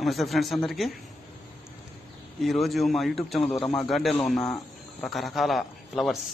నమస్తే ఫ్రెండ్స్ అందరికీ. ఈరోజు మా యూట్యూబ్ ఛానల్ ద్వారా మా గార్డెన్లో ఉన్న రకరకాల ఫ్లవర్స్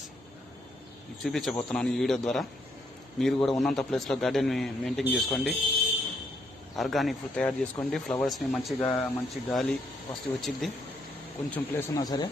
చూపించబోతున్నాను ఈ వీడియో ద్వారా. మీరు కూడా ఉన్నంత ప్లేస్లో గార్డెన్ని మెయింటైన్ చేసుకోండి. ఆర్గానిక్ ఫుడ్ తయారు చేసుకోండి. ఫ్లవర్స్ని మంచిగా మంచి గాలి వస్తు వచ్చిద్ది. కొంచెం ప్లేస్ ఉన్నా సరే.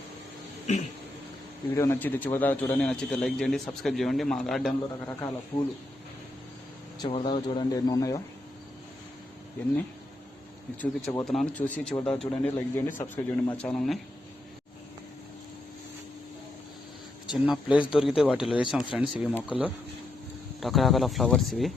ఈ వీడియో నచ్చితే చివరిదాకా చూడండి. నచ్చితే లైక్ చేయండి సబ్స్క్రైబ్ చేయండి. మా గార్డెన్లో రకరకాల పూలు చివరిదాకా చూడండి ఎన్ని ఉన్నాయో. ఎన్ని? మీకు చూపించబోతున్నాను. చూసి చివరిదాకా చూడండి లైక్ చేయండి సబ్స్క్రైబ్ చేయండి మా ఛానల్ని. చిన్న ప్లేస్ దొరికితే వాటిలో వేసాం ఫ్రెండ్స్ ఇవి మొక్కలు. రకరకాల ఫ్లవర్స్ ఇవి.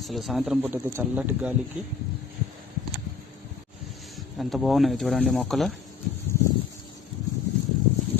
అసలు సాయంత్రం పూట అయితే చల్లటి గాలికి ఎంత బాగున్నాయి చూడండి మొక్కలు.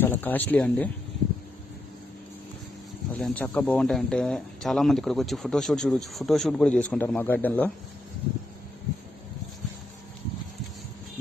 చాలా కాస్ట్లీ అండి. అసలు ఎంత చక్కగా బాగుంటాయంటే చాలామంది ఇక్కడికి వచ్చి photo shoot photoshoot photo shoot కూడా చేసుకుంటారు మా గార్డెన్లో.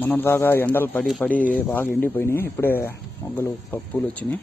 మొన్నటిదాకా ఎండలు పడి పడి బాగా ఎండిపోయినాయి. ఇప్పుడే మొగ్గలు పప్పులు వచ్చినాయి.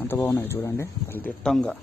ఎంత బాగున్నాయి చూడండి. అసలు దిట్టంగా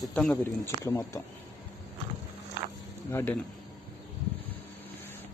దిట్టంగా పెరిగినాయి చెట్లు మొత్తం. గార్డెన్.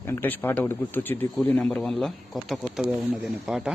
వెంకటేష్ పాట ఒకటి గుర్తొచ్చింది కూలీ నెంబర్ వన్లో. కొత్త కొత్తగా ఉన్నది అనే పాట.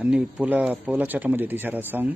అన్ని పూల పూల చెట్ల మధ్య తీశారు ఆ సాంగ్.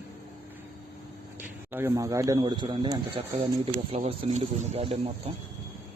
అలాగే మా గార్డెన్ కూడా చూడండి. ఎంత చక్కగా నీట్గా ఫ్లవర్స్ నిండుకుంది గార్డెన్ మొత్తం.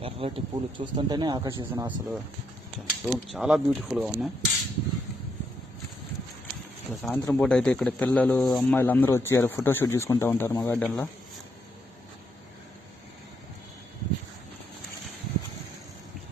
ఎర్రటి పూలు చూస్తుంటేనే ఆకర్షిస్తున్న అసలు. చాలా బ్యూటిఫుల్గా ఉన్నాయి. అసలు సాయంత్రం పూట అయితే ఇక్కడ పిల్లలు అమ్మాయిలు అందరూ వచ్చి ఫోటో షూట్ చేసుకుంటూ ఉంటారు మా గార్డెన్లో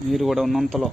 మీరు కూడా ఉన్నంతలో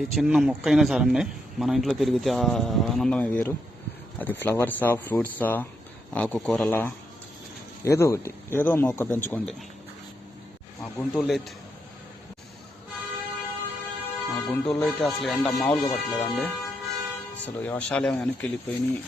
ఈ చిన్న మొక్క అయినా సరండి మన ఇంట్లో తిరిగితే ఆనందమే వేరు. అది ఫ్లవర్సా ఫ్రూట్సా ఆకుకూరలా ఏదో ఒకటి ఏదో మొక్క పెంచుకోండి. గుంటూరులో అయితే మా గుంటూరులో అయితే అసలు ఎండ మామూలుగా పట్టలేదండి. అసలు వర్షాలు ఏమో వెనక్కి వెళ్ళిపోయినాయి.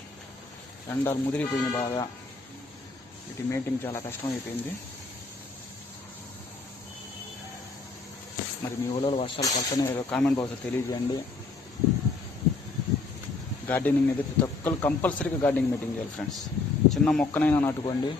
ఎండలు ముదిరిపోయినాయి బాగా. ఇటు మెయింటైన్ చాలా కష్టం అయిపోయింది మరి మీ ఊళ్ళో వర్షాలు పడుతున్నాయి? ఏదో కామెంట్ బాక్స్ తెలియజేయండి. గార్డెనింగ్ అయితే ప్రతి ఒక్కరు కంపల్సరీగా గార్డెనింగ్ మీటింగ్ చేయాలి ఫ్రెండ్స్. చిన్న మొక్కనైనా నాటుకోండి.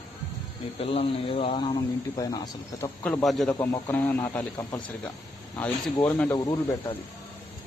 మీ పిల్లల్ని ఏదో ఆనానం ఇంటి పైన అసలు ప్రతి ఒక్కరు బాధ్యత ఒక మొక్కనైనా నాటాలి కంపల్సరీగా. నాకు తెలిసి గవర్నమెంట్ ఒక రూల్ పెట్టాలి.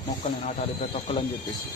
మొక్కల్ని నాటాలి ప్రతి ఒక్కరు అని చెప్పేసి.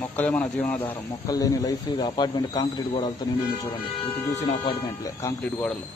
మొక్కలే మన జీవనాధారం. మొక్కలు లేని లైఫ్ ఇది అపార్ట్మెంట్ కాంక్రీట్ గోడలతో నిండింది చూడండి. ఇది చూసిన అపార్ట్మెంట్లే కాంక్రీట్ గోడలు.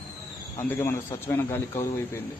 అందుకే మనకు స్వచ్ఛమైన గాలి కరువు అయిపోయింది.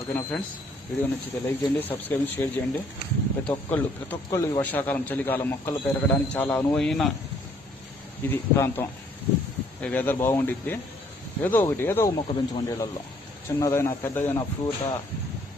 ఓకేనా ఫ్రెండ్స్? వీడియో నచ్చితే లైక్ చేయండి సబ్స్క్రైబ్ షేర్ చేయండి. ప్రతి ఒక్కళ్ళు ప్రతి ఒక్కళ్ళు ఈ వర్షాకాలం చలికాలం మొక్కలు పెరగడానికి చాలా అనువైన ఇది ప్రాంతం. వెదర్ బాగుండిద్ది ఏదో ఒకటి ఏదో ఒక మొక్క పెంచుకోండి ఇళ్ళలో చిన్నదైనా పెద్దదైనా ఫ్రూటా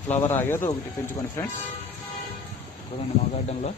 ఫ్లవరా ఏదో ఒకటి పెంచుకోండి ఫ్రెండ్స్. చూడండి మా గార్డెన్లో.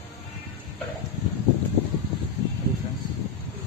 అది ఫ్రెండ్స్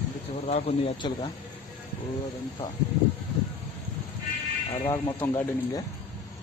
ఇది చివరి రాకుంది ఉంది యాక్చువల్గా. అదంతా. ఆ రాక మొత్తం గార్డెనింగే.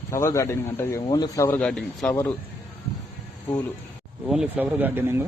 ఫ్లవర్ గార్డెనింగ్ అంటే ఓన్లీ ఫ్లవర్ గార్డెనింగ్ ఫ్లవర్ పూలు. Only flower gardening.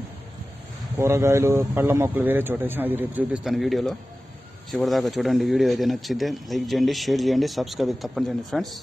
కూరగాయలు పళ్ళ మొక్కలు వేరే చోట వేసాం అది రేపు చూపిస్తాను వీడియోలో. చివరిదాకా చూడండి వీడియో అయితే నచ్చితే లైక్ చేయండి షేర్ చేయండి సబ్స్క్రైబ్ తప్పని చేయండి ఫ్రెండ్స్.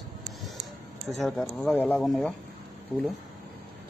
చూసారు కర్రగా ఎలా ఉన్నాయో పూలు.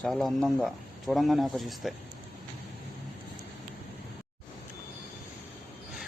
చాలా అందంగా చూడంగానే ఆకర్షిస్తాయి.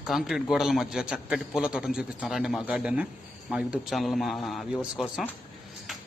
కాంక్రీట్ గోడల మధ్య చక్కటి పూల తోటను చూపిస్తారండి మా గార్డెన్. మా యూట్యూబ్ ఛానల్ మా వ్యూవర్స్ కోసం.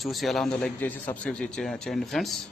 చూసి ఎలా ఉందో లైక్ చేసి సబ్స్క్రైబ్ చే- చేయండి ఫ్రెండ్స్.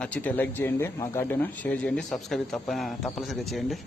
నచ్చితే లైక్ చేయండి మా గార్డెన్ షేర్ చేయండి సబ్స్క్రైబ్ తప్ప తప్పనిసరిగా చేయండి.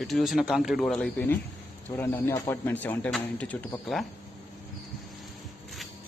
ఎటు చూసిన కాంక్రీట్ గోడలు అయిపోయినాయి. చూడండి అన్ని అపార్ట్మెంట్సే ఉంటాయి మా ఇంటి చుట్టుపక్కల.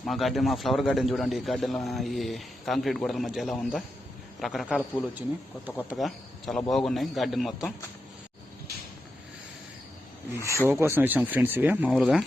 మా గార్డెన్ మా ఫ్లవర్ గార్డెన్ చూడండి ఈ గార్డెన్లో ఈ కాంక్రీట్ గోడల మధ్య ఎలా ఉందో. రకరకాల పూలు వచ్చినాయి కొత్త కొత్తగా. చాలా బాగున్నాయి గార్డెన్ మొత్తం. ఈ షో కోసం వచ్చాం ఫ్రెండ్స్ ఇవి మామూలుగా.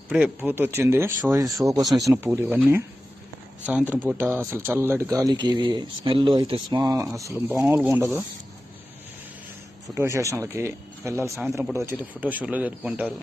ఇప్పుడే పూత వచ్చింది షో షో కోసం వేసిన పూలు ఇవన్నీ. సాయంత్రం పూట అసలు చల్లటి గాలికి ఇవి స్మెల్ అయితే స్మా అసలు మామూలుగా ఉండదు. ఫోటో సెషన్లకి పిల్లలు సాయంత్రం పూట వచ్చి ఫోటో షూట్లో జరుపుకుంటారు.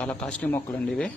చాలా కాస్ట్లీ మొక్కలు అండి ఇవి.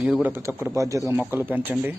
మీరు కూడా ప్రతి ఒక్కరు బాధ్యతగా మొక్కలు పెంచండి.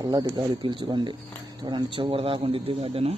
చల్లటి గాలి పీల్చుకోండి. చూడండి చివరి దాకా ఉండిద్ది గార్డెను.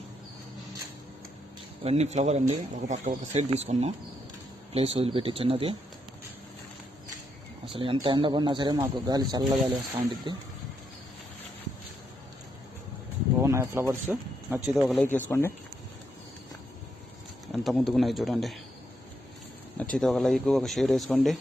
ఇవన్నీ ఫ్లవర్ అండి. ఒక పక్క ఒక సైడ్ తీసుకున్నాం. ప్లేస్ వదిలిపెట్టి చిన్నది. అసలు ఎంత ఎండ పడినా సరే మాకు గాలి చల్ల గాలి వస్తూ ఉంటుంది బాగున్నాయి ఫ్లవర్స్? నచ్చితే ఒక లైక్ వేసుకోండి. ఎంత ముద్దుకున్నాయి చూడండి. నచ్చితే ఒక లైక్ ఒక షేర్ వేసుకోండి.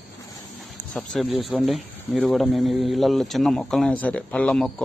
సబ్స్క్రైబ్ చేసుకోండి. మీరు కూడా మేము ఇళ్ళల్లో చిన్న మొక్కలైనా సరే పళ్ళ మొక్క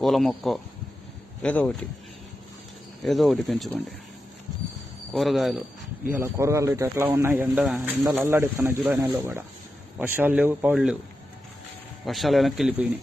పూల మొక్క ఏదో ఒకటి ఏదో ఒకటి పెంచుకోండి. కూరగాయలు ఇవాళ కూరగాయలు రేటు ఎట్లా ఉన్నాయి? ఎండ ఎండలు అల్లాడిస్తున్నాయి జూలై నెలలో కూడా. వర్షాలు లేవు పాడు లేవు. వర్షాలు వెనక్కి వెళ్ళిపోయినాయి.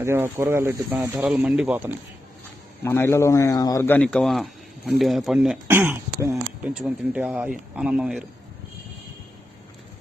అదే కూరగాయలు ధరలు మండిపోతున్నాయి. మన ఇళ్ళలోనే ఆర్గానిక్ పండి పండి పెంచుకొని తింటే ఆనందం వేరు.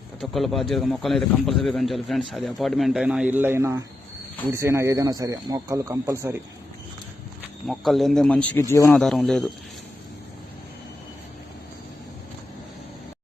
ప్రతి ఒక్కళ్ళు బాధ్యతగా మొక్కలు అయితే కంపల్సరీ పెంచాలి ఫ్రెండ్స్ అది అపార్ట్మెంట్ అయినా ఇల్లు అయినా గుడిసైనా ఏదైనా సరే మొక్కలు కంపల్సరీ మొక్కలు లేనిదే మనిషికి జీవనాధారం లేదు.